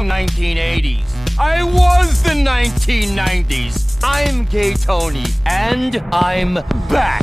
the 1980s. I was the 1990s. I'm Gay Tony, and I'm back.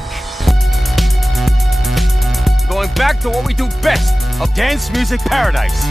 Going back to what we do best of dance music paradise.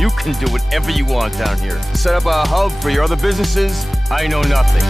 You can do whatever you want down here. Set up a hub for your other businesses. I know nothing.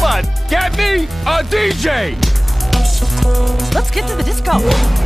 But get me a DJ! Let's get to the disco.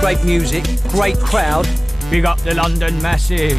Great music, great crowd. Big up the London Massive.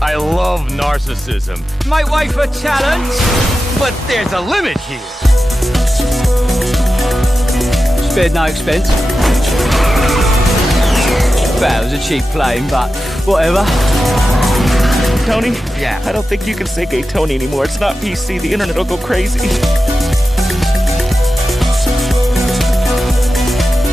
I love narcissism, Make way for talent. but there's a limit here. Spared no expense. Well, it was a cheap plane, but whatever. Tony? Yeah. I don't think you can say gay Tony anymore. It's not PC. The internet will go crazy.